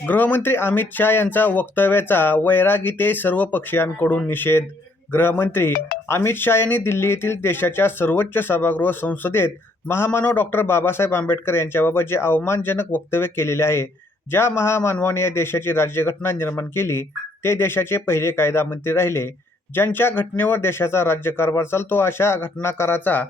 गृहमंत्री अमित शहा यांचा वक्तव्याचा वैरागीते सर्व पक्षीयांकडून निषेध. गृहमंत्री अमित शहा यांनी दिल्ली येथील देशाच्या सर्वोच्च सभागृह संसदेत महामानव डॉक्टर बाबासाहेब आंबेडकर यांच्याबाबत जे अवमानजनक वक्तव्य केलेले आहे ज्या महामानवाने या देशाची राज्यघटना निर्माण केली ते देशाचे पहिले कायदा मंत्री राहिले. ज्यांच्या घटनेवर देशाचा राज्यकारभार चालतो अशा घटनाकाराचा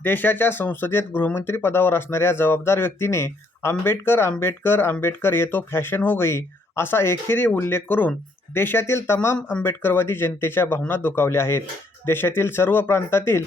देशाच्या संसदेत गृहमंत्री पदावर असणाऱ्या जबाबदार व्यक्तीने आंबेडकर आंबेडकर आंबेडकर येतो फॅशन हो गई असा एकेरी उल्लेख करून देशातील तमाम आंबेडकरवादी जनतेच्या भावना दुखावल्या आहेत. देशातील सर्व प्रांतातील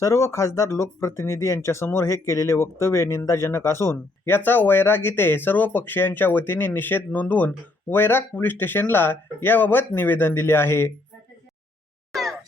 सर्व खासदार लोकप्रतिनिधी यांच्यासमोर हे केलेले वक्तव्य निंदाजनक असून याचा वैराग इथे सर्व पक्षीयांच्या वतीने निषेध नोंदवून वैराग पोलीस स्टेशनला याबाबत निवेदन दिले आहे.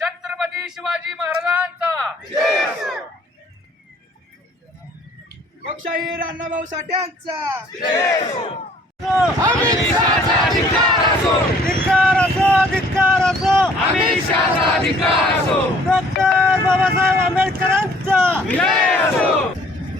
छत्रपती शिवाजी महाराजांचा. लोकशाहीर अण्णाभाऊ साठ्यांचा. धिक्कार असो धिक्कार असो अमित शहाचा अधिकार असो डॉक्टर बाबासाहेब आंबेडकरांचा विजय असो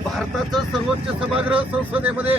भारताचं सर्वोच्च सभागृह संसदेमध्ये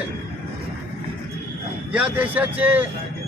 या देशाचे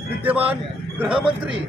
विद्यमान गृहमंत्री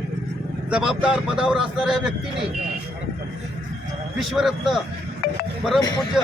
जबाबदार पदावर असणाऱ्या व्यक्तींनी विश्वरत्न परमपूज्य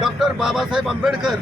डॉक्टर बाबासाहेब आंबेडकर.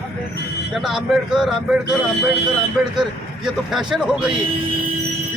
त्यांना आंबेडकर आंबेडकर आंबेडकर आंबेडकर ये तो फैशन हो गई.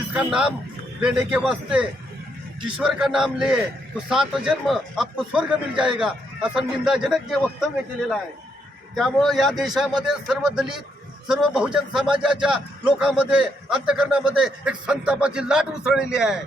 इसका नाम लेने के वास्ते ईश्वर का नाम ले तो सात जन्म आपको स्वर्ग मिल जाएगा असं निंदाजनक जे वक्तव्य केलेलं आहे. त्यामुळं या देशामध्ये सर्व दलित सर्व बहुजन समाजाच्या लोकांमध्ये अंतकरणामध्ये एक संतापाची लाट उसळलेली आहे.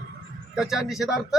त्याच्या निषेधार्थ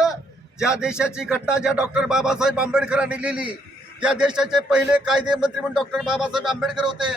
ज्या देशाची घटना ज्या डॉक्टर बाबासाहेब आंबेडकरांनी लिहिली ज्या देशाचे पहिले कायदे मंत्री म्हणून डॉक्टर बाबासाहेब आंबेडकर होते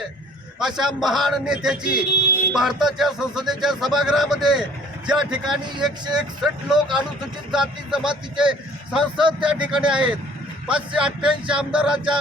अशा महान नेत्याची भारताच्या संसदेच्या सभागृहामध्ये ज्या ठिकाणी एकशे एकसष्ट लोक अनुसूचित जाती जमातीचे संसद त्या ठिकाणी आहेत पाचशे अठ्ठ्याऐंशी आमदारांच्या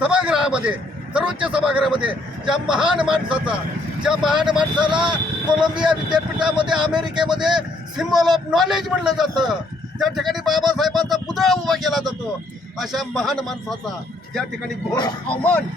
सभागृहामध्ये सर्वोच्च सभागृहामध्ये ज्या महान माणसाचा ज्या महान माणसाला कोलंबिया विद्यापीठामध्ये अमेरिकेमध्ये सिम्बॉल ऑफ नॉलेज म्हणलं जातं त्या ठिकाणी बाबासाहेबांचा पुतळा उभा केला जातो. अशा महान माणसाचा या ठिकाणी घोर अवमान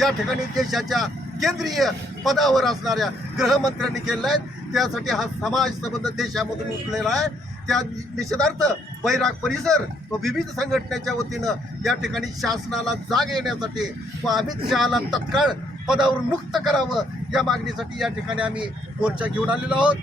या ठिकाणी देशाच्या केंद्रीय पदावर असणाऱ्या गृहमंत्र्यांनी केलेला आहे त्यासाठी हा समाज संबंध देशामधून उठलेला आहे. त्या निषेधार्थ बैराग परिसर व विविध संघटनेच्या वतीनं या ठिकाणी शासनाला जाग येण्यासाठी व अमित शहाला तत्काळ पदावरून मुक्त करावं या मागणीसाठी या ठिकाणी आम्ही मोर्चा घेऊन आलेलो आहोत.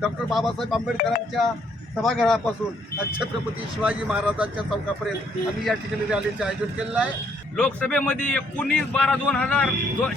डॉक्टर बाबासाहेब आंबेडकरांच्या सभागृहापासून छत्रपती शिवाजी महाराजांच्या चौकापर्यंत आम्ही या ठिकाणी रॅलीचे आयोजन केलेलं आहे. लोकसभेमध्ये एकोणीस बारा दोन हजार दो-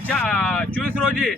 चोवीस रोजी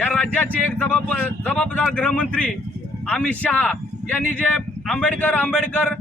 या राज्याचे एक जबाब जबाबदार गृहमंत्री अमित शहा यांनी जे आंबेडकर आंबेडकर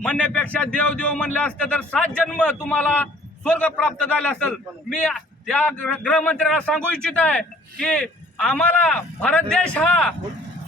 म्हणण्यापेक्षा देव देव म्हणले असते तर सात जन्म तुम्हाला स्वर्ग प्राप्त झाले असेल. मी त्या गृह गृहमंत्र्याला सांगू इच्छित आहे की आम्हाला भारत देश हा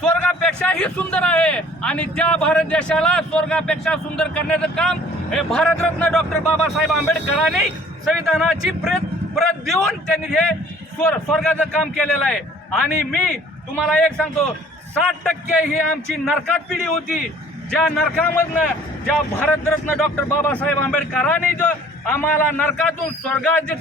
स्वर्गापेक्षाही सुंदर आहे. आणि त्या भारत देशाला स्वर्गापेक्षा सुंदर करण्याचं काम हे भारतरत्न डॉक्टर बाबासाहेब आंबेडकरांनी संविधानाची प्रत प्रत देऊन त्यांनी हे स्वर स्वर्गाचं काम केलेलं आहे. आणि मी तुम्हाला एक सांगतो साठ टक्के ही आमची नरकात पिढी होती. ज्या नरकामधनं ज्या भारतरत्न डॉक्टर बाबासाहेब आंबेडकरांनी जो आम्हाला नरकातून स्वर्गात जे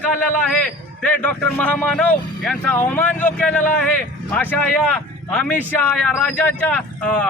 काढलेलं आहे ते डॉक्टर महामानव यांचा अवमान जो केलेला आहे अशा या अमित शहा या राज्याच्या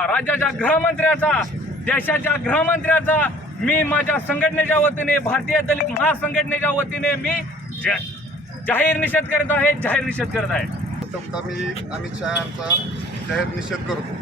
राज्याच्या गृहमंत्र्याचा देशाच्या गृहमंत्र्याचा मी माझ्या संघटनेच्या वतीने भारतीय दलित महासंघटनेच्या वतीने मी जा- जाहीर निषेध करत आहे जाहीर निषेध करत आहे. मी अमित शहा यांचा जाहीर निषेध करतो.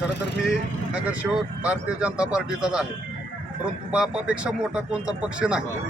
खरं तर मी नगरसेवक भारतीय जनता पार्टीचाच आहे. परंतु बापापेक्षा मोठा कोणता पक्ष नाही.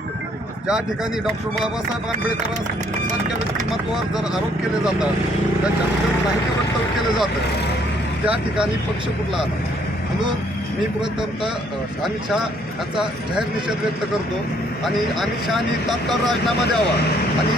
ज्या ठिकाणी डॉक्टर बाबासाहेब आंबेडकरांसारख्या व्यक्तिमत्वावर जर आरोप केले जातात त्याच्याबद्दल माहिती वक्तव्य केलं जातं. त्या ठिकाणी पक्ष कुठला आला? म्हणून मी प्रथमतः अमित शहा ह्याचा जाहीर निषेध व्यक्त करतो. आणि अमित शहानी तात्काळ राजीनामा द्यावा. आणि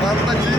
भारताची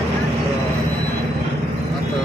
आता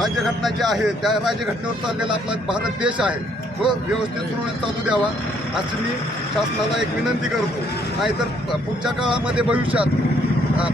राज्यघटना जी आहे त्या राज्यघटनेवर चाललेला आपला भारत देश आहे तो व्यवस्थित सुरळीत चालू द्यावा. अशी मी शासनाला एक विनंती करतो. नाहीतर पुढच्या काळामध्ये भविष्यात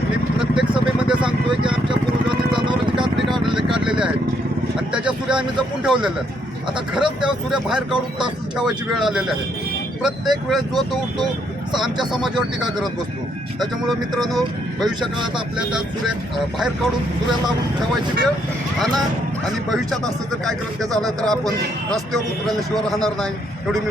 मी प्रत्येक सभेमध्ये सांगतोय की आमच्या पूर्वजांनी जनावरांची कात्री काढलेले काढलेली आहेत आणि त्याच्या सूर्या आम्ही जपून ठेवलेल्या आहेत. आता खरंच त्या सूर्या बाहेर काढून तास ठेवायची वेळ आलेली आहे. प्रत्येक वेळेस जो तो उठतो स- आमच्या समाजावर टीका करत बसतो. त्याच्यामुळं मित्रांनो भविष्य काळात आपल्या त्या सूर्या बाहेर काढून सूर्या लावून ठेवायची वेळ आणि आणि भविष्यात असं जर काय कृत्य झालं तर आपण रस्त्यावर उतरल्याशिवाय राहणार नाही एवढी मी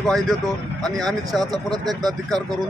ग्वाही देतो. आणि अमित शहाचा परत एकदा धिक्कार करून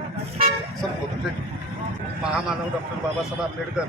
संपवतो. महामानव डॉक्टर बाबासाहेब आंबेडकर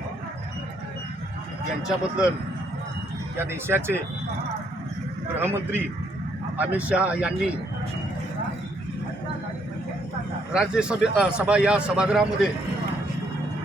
यांच्याबद्दल या देशाचे गृहमंत्री अमित शहा यांनी राज्यसभे सभा या सभागृहामध्ये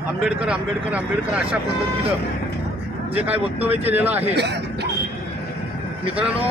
आंबेडकर आंबेडकर आंबेडकर अशा पद्धतीनं जे काय वक्तव्य केलेलं आहे मित्रांनो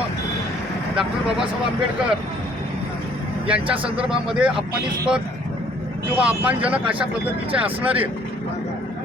डॉक्टर बाबासाहेब आंबेडकर यांच्या संदर्भामध्ये अपमानिस्पद किंवा अपमानजनक अशा पद्धतीचे असणारे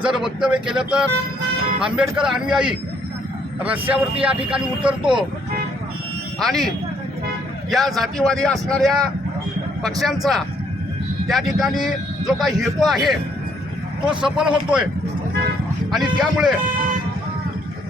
जर वक्तव्य केलं तर आंबेडकर अनुयायी रस्त्यावरती या ठिकाणी उतरतो आणि या जातीवादी असणाऱ्या पक्षांचा त्या ठिकाणी जो काही हेतू आहे तो सफल होतोय. आणि त्यामुळे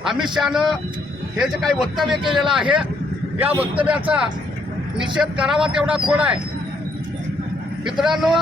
अमित शहानं हे जे काही वक्तव्य केलेलं आहे या वक्तव्याचा निषेध करावा तेवढा थोडा आहे. मित्रांनो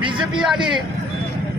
बी जे पी आणि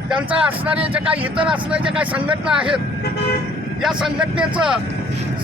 त्यांचा असणारे जे काही इतर असणारे जे काही संघटना आहेत या संघटनेचं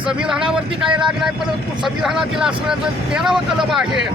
संविधानावरती काही राग नाही परंतु संविधानातील असणारं तेरावं कलम आहे.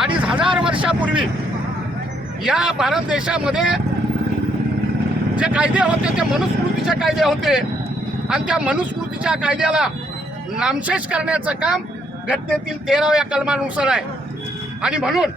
आणि हजार वर्षापूर्वी या भारत देशामध्ये जे कायदे होते ते मनुस्मृतीचे कायदे होते. आणि त्या मनुस्मृतीच्या कायद्याला नामशेष करण्याचं काम घटनेतील तेराव्या कलमानुसार आहे. आणि म्हणून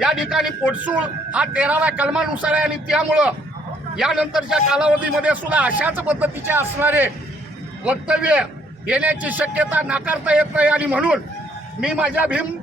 या ठिकाणी पोटसूळ हा तेराव्या कलमानुसार आहे आणि त्यामुळं यानंतरच्या कालावधीमध्ये सुद्धा अशाच पद्धतीचे असणारे वक्तव्य येण्याची शक्यता नाकारता येत नाही. आणि म्हणून मी माझ्या भीम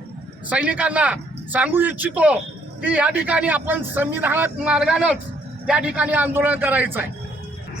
सैनिकांना सांगू इच्छितो की या ठिकाणी आपण संविधानात मार्गानंच त्या ठिकाणी आंदोलन करायचं आहे.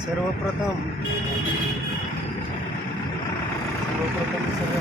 सर्वप्रथम सर्वप्रथम सर्व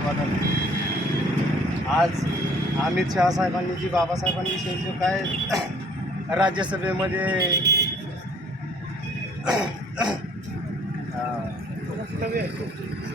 महापुरुषांना आज अमित शहा साहेबांनी जी बाबासाहेबांविषयी जो काय राज्यसभेमध्ये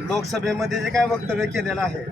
लोकसभेमध्ये जे काय वक्तव्य केलेलं आहे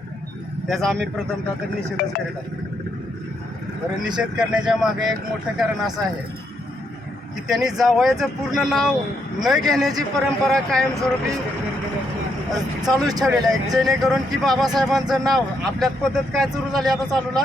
त्याचा आम्ही प्रथमतः तर निषेधच करीत आहे बरं निषेध करण्याच्या मागे एक मोठं कारण असं आहे की त्यांनी जावयाचं पूर्ण नाव न घेण्याची परंपरा कायमस्वरूपी चालूच ठेवलेलं आहे. जेणेकरून की बाबासाहेबांचं नाव आपल्यात पद्धत काय सुरू झाली आता चालूला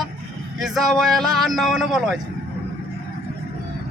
की जावयाला आण्णावानं बोलवायची.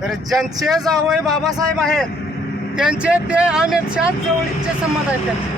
तर ज्यांचे जावय बाबासाहेब आहेत त्यांचे ते अमित शहा जवळचे संबंध आहेत त्यांचे.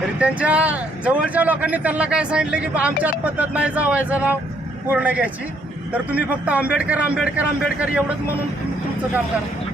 तरी त्यांच्या जवळच्या लोकांनी त्यांना काय सांगितलं की आमच्यात पद्धत नाही जावायचं नाव पूर्ण घ्यायची. तर तुम्ही फक्त आंबेडकर आंबेडकर आंबेडकर एवढंच म्हणून तुम्ही तुमचं काम करा.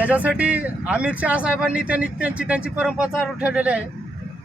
त्याच्यासाठी अमित शहा साहेबांनी त्यांनी त्यांची त्यांची परंपरा चालू ठेवलेली आहे.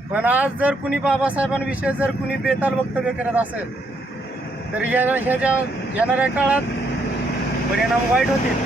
पण आज जर कुणी बाबासाहेबांविषयी जर कुणी बेताल वक्तव्य करत असेल तर या ह्याच्या येणाऱ्या काळात परिणाम वाईट होतील.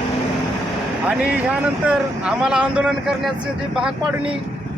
आणि ह्यानंतर आम्हाला आंदोलन करण्याचं जे भाग पाडून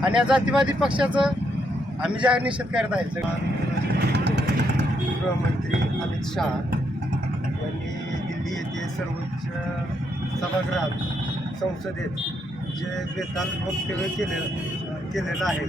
आणि या जातीवादी पक्षाचं आम्ही जाहीर निषेध करत आहे. गृहमंत्री अमित शहा यांनी दिल्ली येथे सर्वोच्च सभागृहात संसदेत जे बेताल वक्तव्य केले केलेलं आहे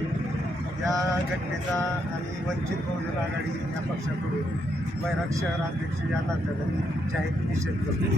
या घटनेचा आणि वंचित बहुजन आघाडी या पक्षाकडून बैराग शहर अध्यक्ष या नात्याने जाहीर निषेध करतो.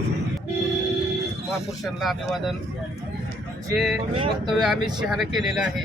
महापुरुषांना अभिवादन. जे वक्तव्य अमित शहानं केलेलं आहे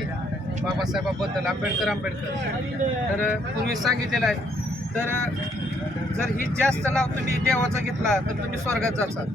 बाबासाहेबाबद्दल आंबेडकर आंबेडकर तर पूर्वी सांगितलेलं आहे तर जर ही जास्त नाव तुम्ही देवाचा घेतला तर तुम्ही स्वर्गात जाचाल.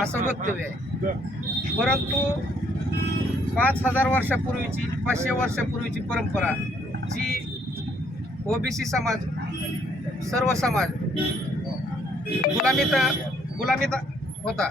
असं वक्तव्य आहे. परंतु पाच हजार वर्षापूर्वीची पाचशे वर्षापूर्वीची परंपरा जी ओबीसी समाज सर्व समाज गुलामीत गुलामीत होता.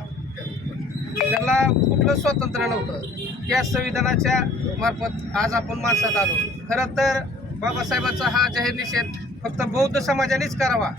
त्याला कुठलं स्वातंत्र्य नव्हतं. त्या संविधानाच्या मार्फत आज आपण माणसात आलो. खरं तर बाबासाहेबांचा हा जाहीर निषेध फक्त बौद्ध समाजानेच करावा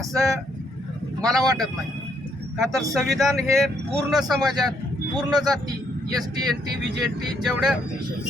असं मला वाटत नाही. का तर संविधान हे पूर्ण समाजात पूर्ण जाती S T N T B J N T जेवढ्या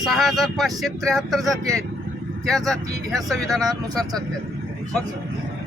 सहा हजार पाचशे त्र्याहत्तर जाती आहेत त्या जाती ह्या संविधानानुसार चालतात मग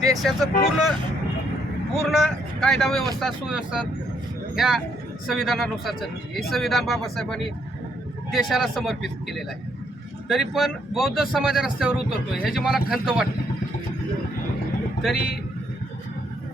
देशाचं पूर्ण पूर्ण कायदा व्यवस्था सुव्यवस्था ह्या संविधानानुसार चालते हे संविधान बाबासाहेबांनी देशाला समर्पित केलेलं आहे. तरी पण बौद्ध समाज रस्त्यावर उतरतो ह्याची मला खंत वाटते. तरी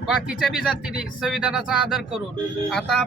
बाकीच्या बी जातीने संविधानाचा आदर करून आता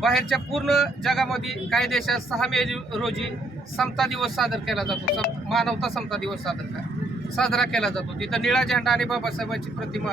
बाहेरच्या पूर्ण जगामध्ये काही देशात सहा मे रोजी समता दिवस सादर केला जातो. सम मानवता समता दिवस सादर साजरा केला जातो. तिथं निळा झेंडा आणि बाबासाहेबांची प्रतिमा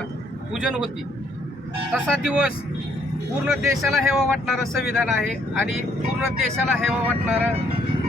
पूजन होती. तसा दिवस पूर्ण देशाला हेवा वाटणारं संविधान आहे आणि पूर्ण देशाला हेवा वाटणारं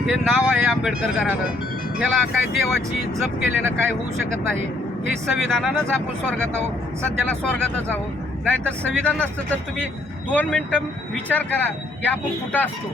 हे नाव आहे आंबेडकर घरानं ह्याला काय देवाची जप केल्यानं काय होऊ शकत नाही. हे संविधानानंच आपण स्वर्गात आहोत सध्याला स्वर्गातच आहोत. नाहीतर संविधान नसतं तर तुम्ही दोन मिनटं विचार करा की आपण कुठं असतो.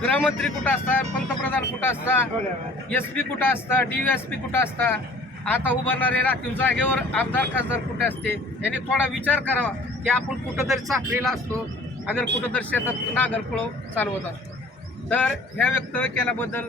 गृहमंत्री कुठं असतात पंतप्रधान कुठं असतात एस पी कुठं असता डी एस पी कुठं असता आता उभारणारे राखीव जागेवर आमदार खासदार कुठे असते? यांनी थोडा विचार करावा की आपण कुठंतरी चाकरीला असतो अगर कुठंतरी शेतात नागर चालवत असतो. तर ह्या वक्तव्य केल्याबद्दल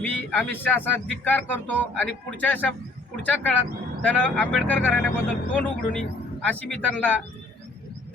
मी अमित शहाचा धिक्कार करतो आणि पुढच्या अशा पुढच्या काळात त्यानं आंबेडकर घराण्याबद्दल तोंड उघडून अशी मी त्यांना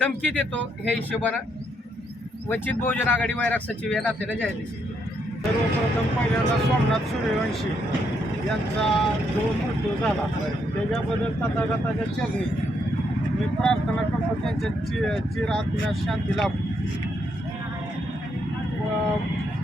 धमकी देतो हे हिशोबानं वंचित बहुजन आघाडी वैराग सचिव या नात्याने जाहीर सर्वप्रथम पहिल्यांदा सोमनाथ सूर्यवंशी यांचा जो मृत्यू झाला त्याच्याबद्दल तथागताच्या चरणी मी प्रार्थना करतो त्यांच्या चि चिरात्म्या शांती लाभू.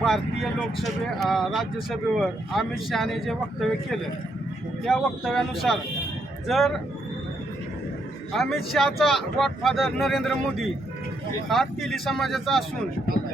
भारतीय लोकसभे राज्यसभेवर अमित शहाने जे वक्तव्य केलं त्या वक्तव्यानुसार जर अमित शहाचा गॉडफादर नरेंद्र मोदी हा तिली समाजाचा असून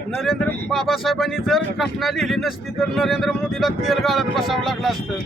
नरेंद्र बाबासाहेबांनी जर घटना लिहिली नसती तर नरेंद्र मोदीला तेल गाळत बसावं लागलं असतं.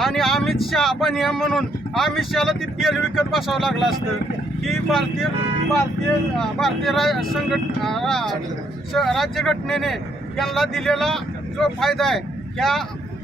आणि अमित शहा बनिया म्हणून अमित शहाला ती तेल विकत बसावं लागलं असतं. की भारतीय भारतीय भारतीय रा संघट रा- राज्यघटनेने यांना दिलेला जो फायदा आहे त्या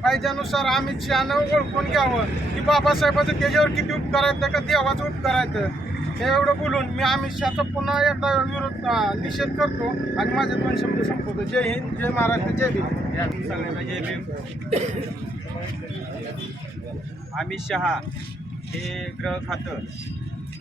फायद्यानुसार अमित शहानं ओळखून घ्यावं. की बाबासाहेबाचं त्याच्यावर किती उपकार आहेत का देवाचं उपकार आहेत. हे एवढं बोलून मी अमित शहाचा पुन्हा एकदा विरोध निषेध करतो. आणि माझे दोन शब्द संपवतो. जय हिंद जय महाराष्ट्र जय भीम. जय भीम. अमित शहा हे ग्रह खातं.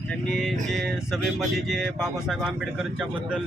त्यांनी जे सभेमध्ये जे बाबासाहेब आंबेडकरांच्या बद्दल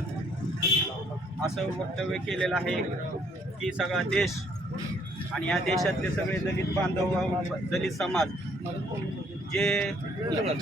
असं वक्तव्य केलेलं आहे की सगळा देश आणि या देशातले सगळे दलित बांधव दलित समाज जे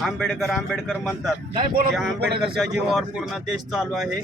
आंबेडकर आंबेडकर म्हणतात त्या आंबेडकरच्या जीवावर पूर्ण देश चालू आहे.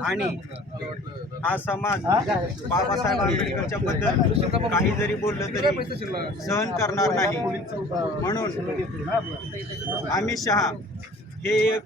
आणि हा समाज बाबासाहेब आंबेडकरच्या बद्दल काही जरी बोललं तरी सहन करणार नाही. म्हणून अमित शहा हे एक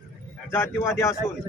जातीवादी असून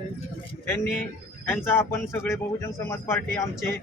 त्यांनी यांचा आपण सगळे बहुजन समाज पार्टी आमचे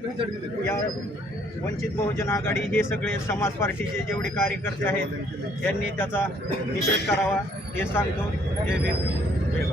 या वंचित बहुजन आघाडी हे सगळे समाज पार्टीचे जेवढे कार्यकर्ते आहेत यांनी त्याचा निषेध करावा हे सांगतो. जय भीम. जय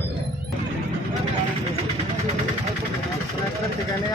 प्रत्येकाने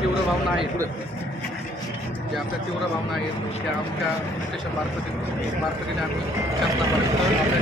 तीव्र भावना आहे पुढं. ज्या आमच्या तीव्र भावना आहेत की आमच्या विशेष मार्फतीने आम्ही शासनापर्यंत आपल्या